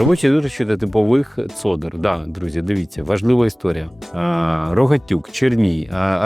Робочі дорожчі до типових цодер. Да, друзі, дивіться, важлива історія. А, Рогатюк, Черній, а,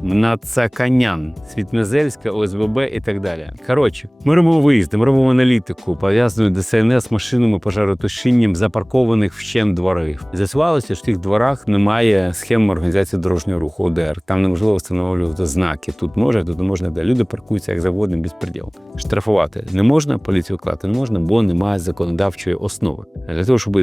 Артемчук, Нацаканян, Світнезельська, ОСББ і так далі. Коротше, ми робимо виїзди, ми робимо аналітику, пов'язану ДСНС машинами пожаротушінням запаркованих вщент дворів. З'ясувалося, що в тих дворах немає схем організації дорожнього руху ОДР. Там неможливо встановлювати знаки. Тут може, тут можна. Де люди паркуються як заводом без приділу. Штрафувати не можна, поліцію вклати не можна, бо немає законодавчої основи. Для того, щоб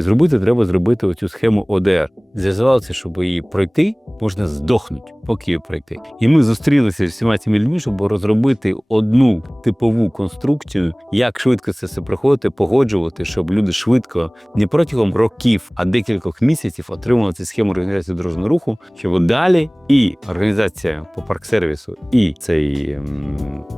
зробити, треба зробити оцю схему ОДР. З'ясувалося, щоб її пройти, можна здохнути, поки її пройти. І ми зустрілися з всіма цими людьми, щоб розробити одну типову конструкцію, як швидко це все проходити, погоджувати, щоб люди швидко не протягом років, а декількох місяців отримували цю схему організації дорожнього руху, щоб далі і організація по парксервісу, і цей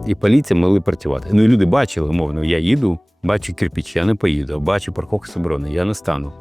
і поліція могли працювати. Ну і люди бачили, мовно, я їду, бачу кирпіч, я не поїду, бачу парковку з оборони, я не стану.